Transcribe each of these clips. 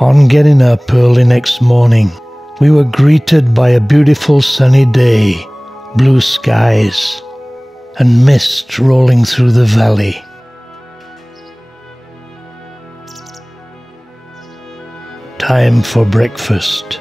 On getting up early next morning, we were greeted by a beautiful sunny day, blue skies, and mist rolling through the valley. Time for breakfast.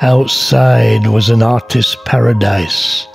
Outside was an artist's paradise,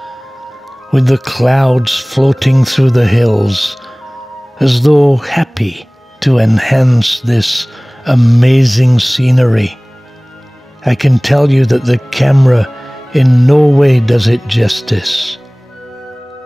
with the clouds floating through the hills, as though happy to enhance this amazing scenery. I can tell you that the camera in no way does it justice.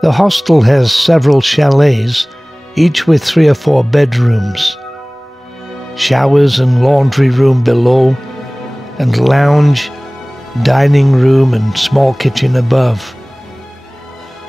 The hostel has several chalets, each with three or four bedrooms, showers and laundry room below, and lounge, dining room, and small kitchen above.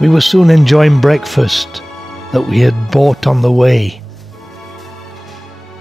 We were soon enjoying breakfast that we had bought on the way,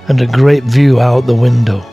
and a great view out the window.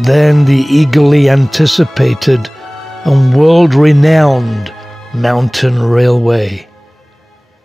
Then the eagerly anticipated and world renowned mountain railway.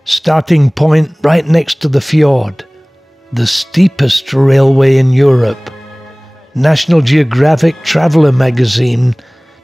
Starting point right next to the fjord, the steepest railway in Europe. National Geographic Traveler magazine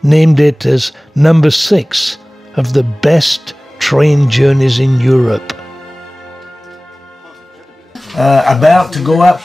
named it as number six of the best train journeys in Europe. Uh, about to go up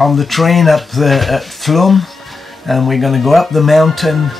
on the train up the, at Flåm and we're going to go up the mountain.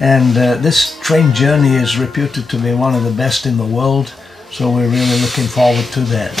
And uh, this train journey is reputed to be one of the best in the world, so we're really looking forward to that.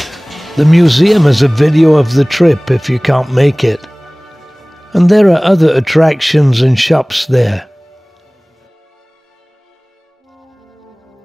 The museum is a video of the trip if you can't make it. And there are other attractions and shops there.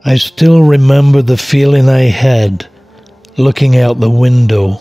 I still remember the feeling I had looking out the window,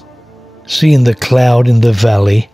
seeing the cloud in the valley,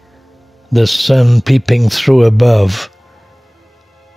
the sun peeping through above,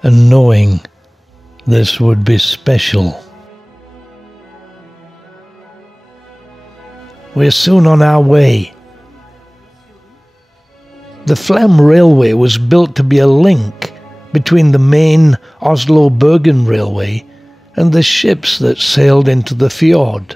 and knowing this would be special. We're soon on our way. The Flam Railway was built to be a link between the main Oslo Bergen Railway and the ships that sailed into the fjord.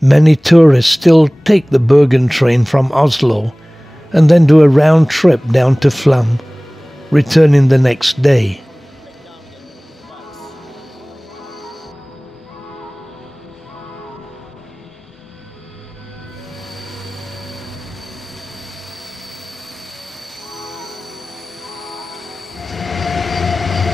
Many tourists still take the Bergen train from Oslo and then do a round trip down to Flåm, returning the next day.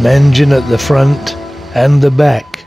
An engine at the front and the back,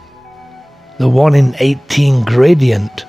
the 1 in 18 gradient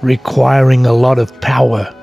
requiring a lot of power.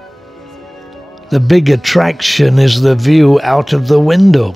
The big attraction is the view out of the window.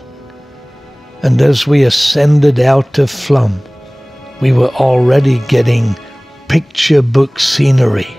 And as we ascended out of Flåm, we were already getting picture book scenery.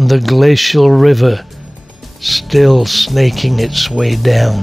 And the glacial river still snaking its way down.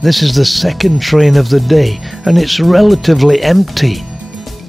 This is the second train of the day, and it's relatively empty.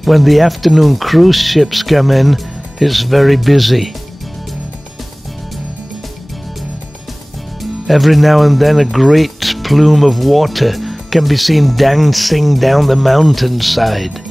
When the afternoon cruise ships come in, it's very busy. Every now and then, a great plume of water can be seen dancing down the mountainside.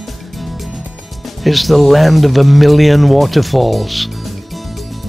It's the land of a million waterfalls.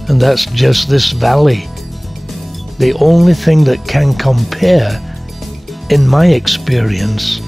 And that's just this valley. The only thing that can compare, in my experience,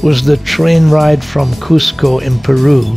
was the train ride from Cusco in Peru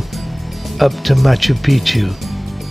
up to Machu Picchu,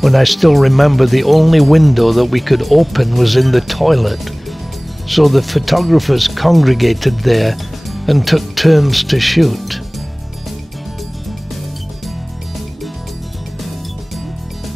when I still remember the only window that we could open was in the toilet. So the photographers congregated there and took turns to shoot.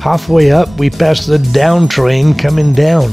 Halfway up, we pass the down train coming down.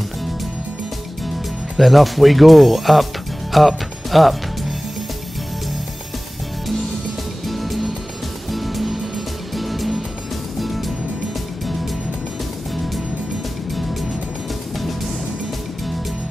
Then off we go, up, up, up.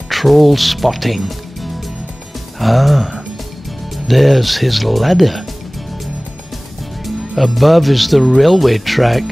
troll spotting. Ah, there's his ladder. Above is the railway track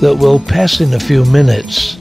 that will pass in a few minutes.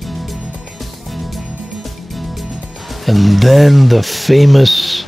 And then the famous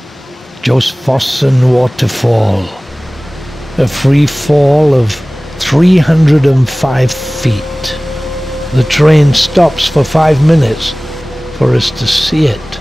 Kjosfossen waterfall, a free fall of 305 feet. The train stops for five minutes for us to see it,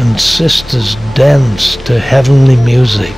and sisters dance to heavenly music.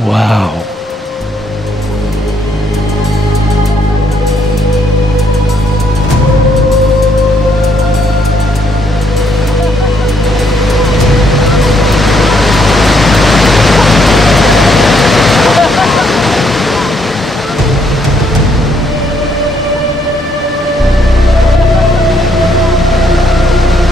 Wow.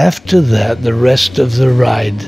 After that, the rest of the ride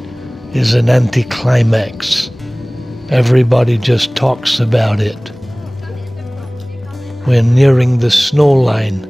is an anticlimax. Everybody just talks about it. We're nearing the snow line,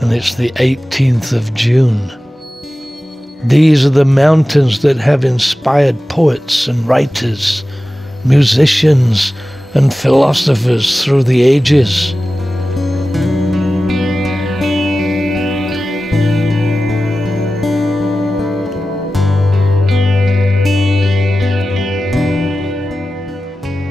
and it's the 18th of June. These are the mountains that have inspired poets and writers, musicians and philosophers through the ages.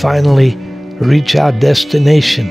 Finally reach our destination.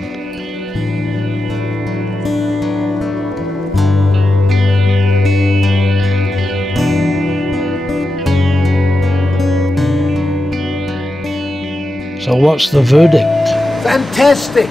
So what's the verdict? Fantastic!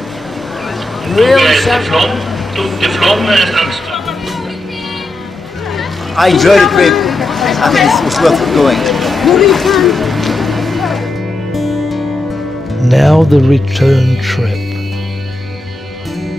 Really something. I enjoyed the trip. I think it was worth going. Now the return trip.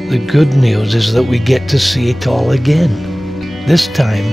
The good news is that we get to see it all again. This time,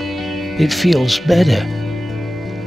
it feels better.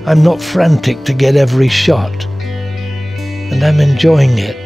I'm not frantic to get every shot, and I'm enjoying it.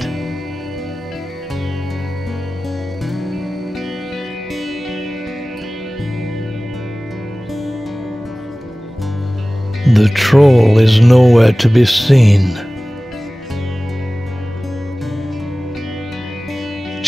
The troll is nowhere to be seen.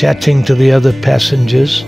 Chatting to the other passengers.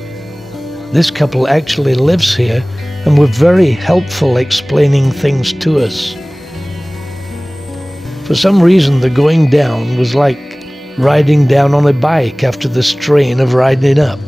This couple actually lives here and were very helpful explaining things to us. For some reason, the going down was like riding down on a bike after the strain of riding up.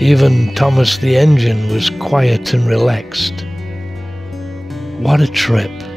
Even Thomas the engine was quiet and relaxed. What a trip!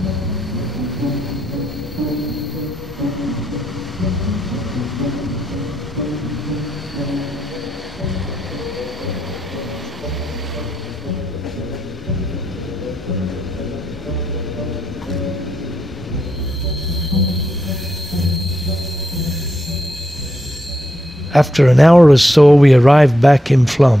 After an hour or so, we arrived back in Flåm.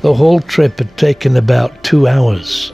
The whole trip had taken about two hours.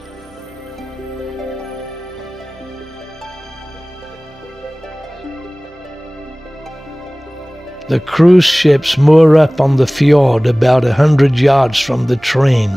The cruise ships moor up on the fjord about a hundred yards from the train.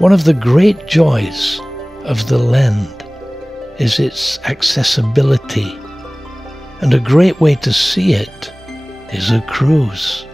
One of the great joys of the land is its accessibility, and a great way to see it is a cruise.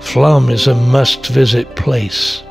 Flåm is a must visit place.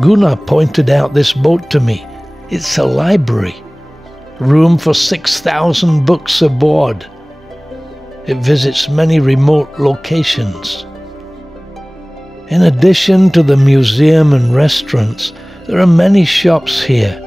Gunnar pointed out this boat to me. It's a library. Room for 6,000 books aboard. It visits many remote locations. In addition to the museum and restaurants, there are many shops here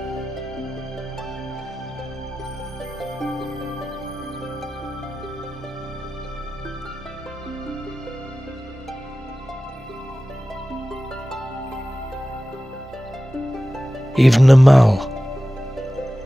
Even Amal,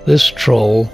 this troll,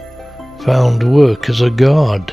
found work as a guard.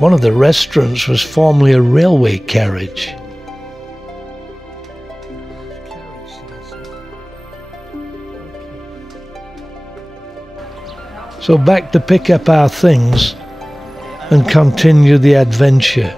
One of the restaurants was formerly a railway carriage. So back to pick up our things and continue the adventure.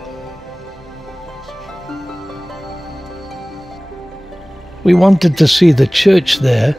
We wanted to see the church there,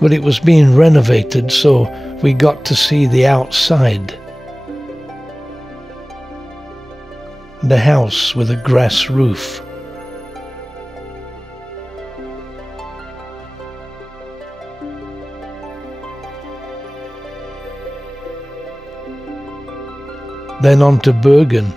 but it was being renovated, so we got to see the outside. the house with a grass roof. Then on to Bergen,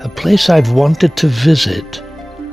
a place I've wanted to visit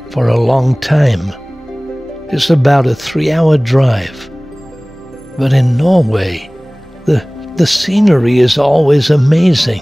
for a long time. It's about a three hour drive. But in Norway, the, the scenery is always amazing.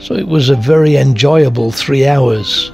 So it was a very enjoyable three hours.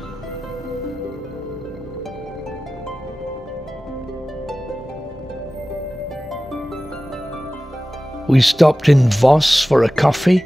We stopped in Voss for a coffee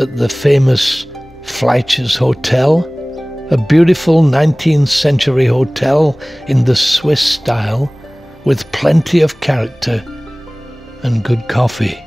at the famous Fleischer's Hotel, a beautiful 19th century hotel in the Swiss style with plenty of character and good coffee.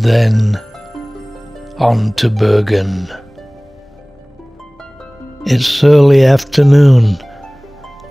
Then on to Bergen. It's early afternoon,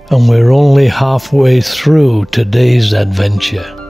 and we're only halfway through today's adventure.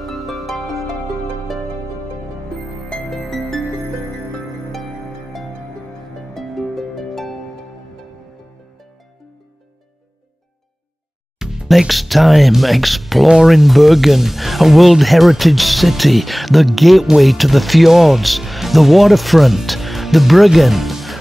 Next time, exploring Bergen, a World Heritage City, the gateway to the fjords, the waterfront, the Bryggen,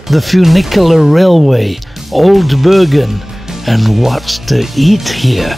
the funicular railway, Old Bergen, and what's to eat here.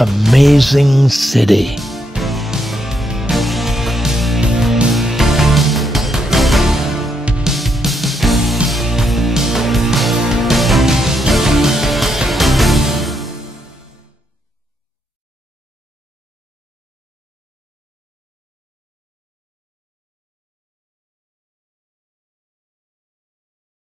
Amazing city.